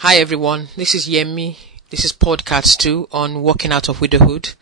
Hi everyone, this is Yemi. This is podcast 2 on walking out of widowhood.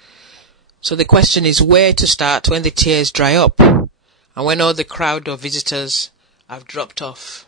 So the question is where to start when the tears dry up and when all the crowd of visitors have dropped off.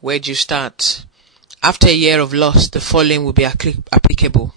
Where do you start? After a year of loss, the following will be applicable.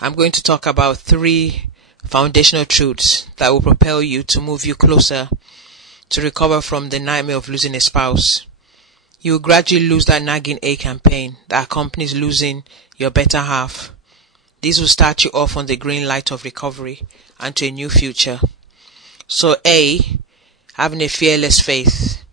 I'm going to talk about three foundational truths that will propel you to move you closer to recover from the nightmare of losing a spouse you will gradually lose that nagging ache and pain that accompanies losing your better half. This will start you off on the green light of recovery and to a new future. So A, having a fearless faith.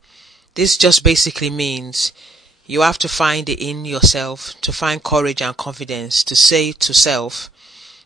This just basically means you have to find it in yourself to find courage and confidence to say to self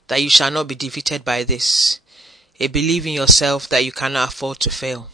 that you shall not be defeated by this. A belief in yourself that you cannot afford to fail.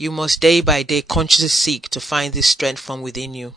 You must day by day consciously seek to find this strength from within you.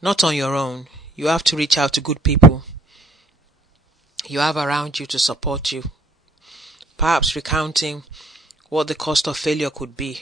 Not on your own. You have to reach out to good people you have around you to support you. Perhaps recounting what the cost of failure could be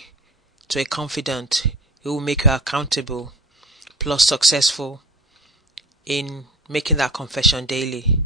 to a confidant who will make you accountable plus successful in making that confession daily.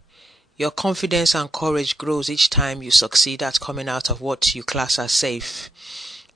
Your confidence and courage grows each time you succeed at coming out of what you class as safe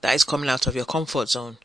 that is coming out of your comfort zone.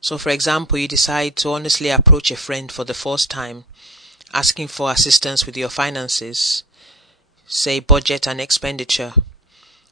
So, for example, you decide to honestly approach a friend for the first time, asking for assistance with your finances, say budget and expenditure.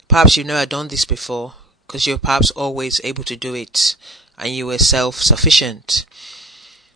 Perhaps you've never done this before because you're perhaps always able to do it and you were self sufficient.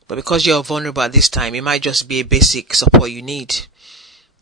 But because you're vulnerable at this time, it might just be a basic support you need.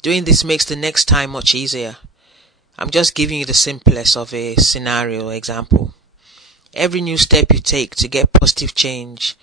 Doing this makes the next time much easier. I'm just giving you the simplest of a scenario example. Every new step you take to get positive change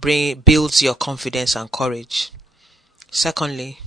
bring, builds your confidence and courage. Secondly,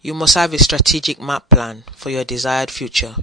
you must have a strategic map plan for your desired future.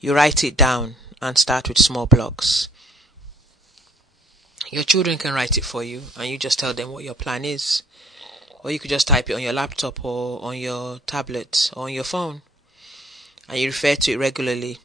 You write it down and start with small blocks. Your children can write it for you and you just tell them what your plan is. Or you could just type it on your laptop or on your tablet or on your phone. And you refer to it regularly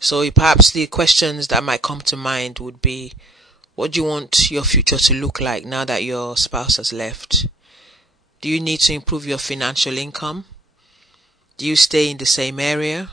so perhaps the questions that might come to mind would be, what do you want your future to look like now that your spouse has left? Do you need to improve your financial income? Do you stay in the same area?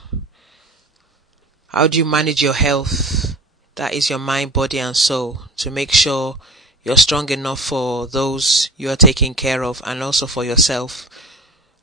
How do you manage your health? That is your mind, body and soul to make sure you're strong enough for those you are taking care of and also for yourself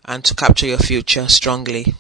and to capture your future strongly.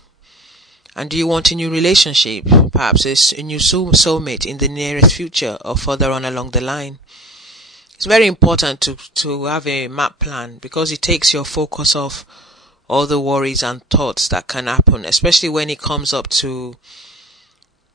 And do you want a new relationship? Perhaps a new soul soulmate in the nearest future or further on along the line. It's very important to, to have a map plan because it takes your focus off all the worries and thoughts that can happen, especially when it comes up to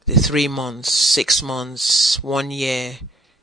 the three months, six months, one year.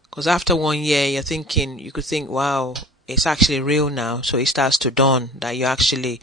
Because after one year, you're thinking, you could think, wow, it's actually real now. So it starts to dawn that you're actually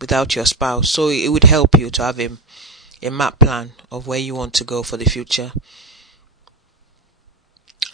without your spouse. So it would help you to have a a map plan of where you want to go for the future.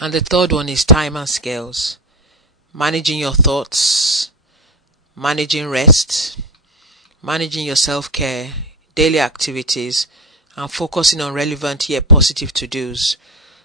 And the third one is time and scales. Managing your thoughts, managing rest, managing your self care, daily activities, and focusing on relevant yet positive to dos.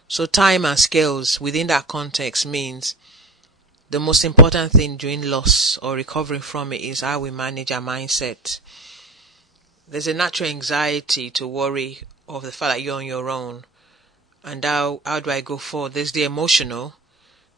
So, time and scales within that context means the most important thing during loss or recovering from it is how we manage our mindset there's a natural anxiety to worry of the fact that you're on your own and how how do I go forward? There's the emotional,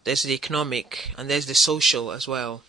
there's the economic, and there's the social as well.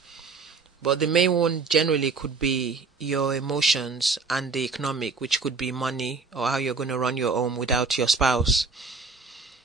But the main one generally could be your emotions and the economic, which could be money or how you're going to run your home without your spouse.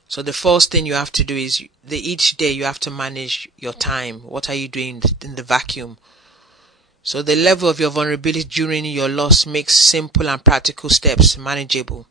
So the first thing you have to do is the each day you have to manage your time. What are you doing in the vacuum so the level of your vulnerability during your loss makes simple and practical steps manageable.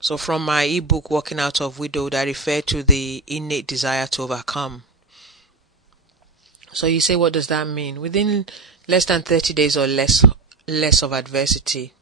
So from my ebook Walking Out of Widowhood, I refer to the innate desire to overcome. So you say, what does that mean? Within less than 30 days or less, less of adversity,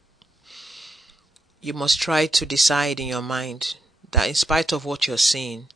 you must try to decide in your mind that in spite of what you're seeing,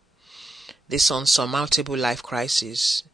this unsurmountable life crisis,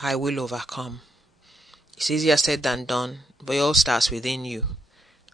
I will overcome. It's easier said than done, but it all starts within you.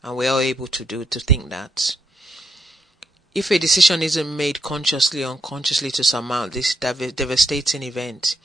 And we're all able to do, to think that. If a decision isn't made consciously or unconsciously to surmount this dev- devastating event,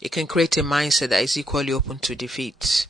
it can create a mindset that is equally open to defeat.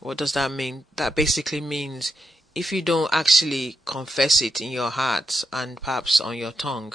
What does that mean? That basically means if you don't actually confess it in your heart and perhaps on your tongue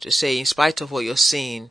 to say in spite of what you're seeing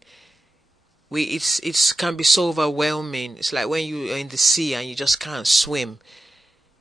we it's it's can be so overwhelming. It's like when you are in the sea and you just can't swim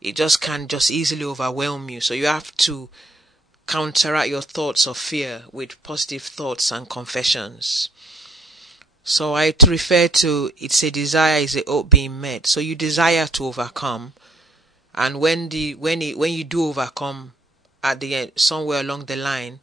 it just can just easily overwhelm you. So you have to counteract your thoughts of fear with positive thoughts and confessions. So i refer to it's a desire is a hope being met. So you desire to overcome. And when the when it when you do overcome at the end somewhere along the line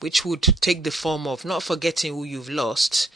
which would take the form of not forgetting who you've lost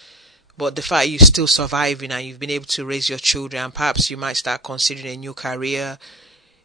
but the fact you're still surviving and you've been able to raise your children perhaps you might start considering a new career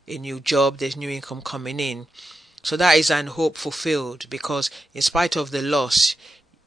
a new job there's new income coming in so that is an hope fulfilled because in spite of the loss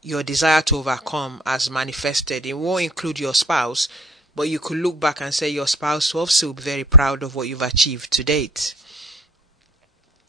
your desire to overcome has manifested it won't include your spouse but you could look back and say your spouse will also be very proud of what you've achieved to date.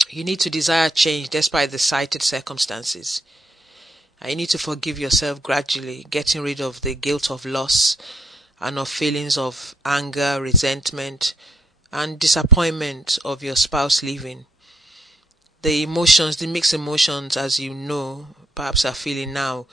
You need to desire change despite the cited circumstances. And you need to forgive yourself gradually, getting rid of the guilt of loss and of feelings of anger, resentment, and disappointment of your spouse leaving. The emotions, the mixed emotions, as you know, perhaps are feeling now,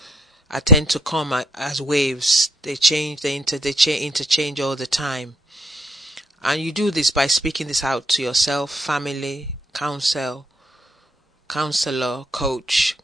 tend to come as waves. They change, they inter, they cha- interchange all the time. And you do this by speaking this out to yourself, family, counsel, counselor, coach,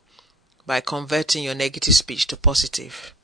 by converting your negative speech to positive.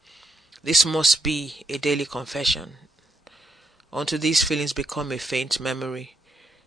This must be a daily confession. Until these feelings become a faint memory.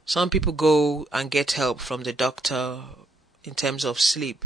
Some people go and get help from the doctor in terms of sleep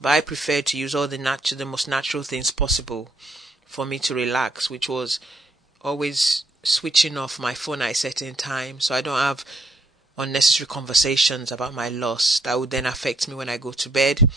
but I prefer to use all the natural, the most natural things possible for me to relax, which was always switching off my phone at a certain time so I don't have unnecessary conversations about my loss that would then affect me when I go to bed.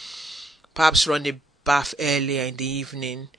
Perhaps run a bath earlier in the evening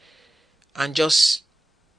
and just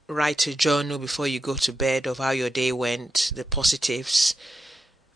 write a journal before you go to bed of how your day went, the positives.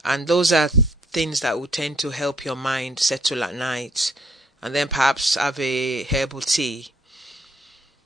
And those are things that will tend to help your mind settle at night and then perhaps have a herbal tea.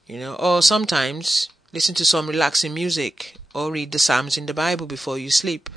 You know, or sometimes listen to some relaxing music or read the Psalms in the Bible before you sleep.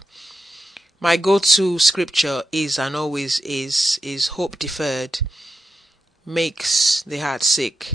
My go-to scripture is and always is is hope deferred makes the heart sick,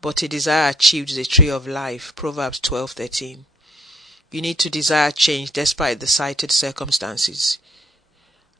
but a desire achieved is tree of life. Proverbs 12:13. You need to desire change despite the cited circumstances.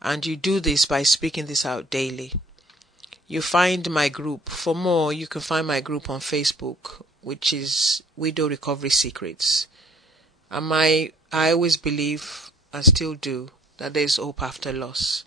And you do this by speaking this out daily you find my group. For more, you can find my group on Facebook, which is Widow Recovery Secrets. And my, I always believe, and still do, that there is hope after loss.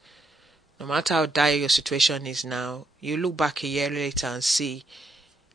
No matter how dire your situation is now, you look back a year later and see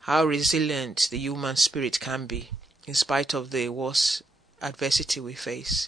how resilient the human spirit can be, in spite of the worst adversity we face.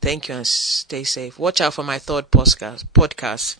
Thank you and stay safe. Watch out for my third podcast. podcast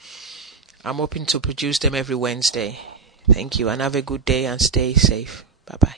I'm hoping to produce them every Wednesday. Thank you and have a good day and stay safe. Bye bye.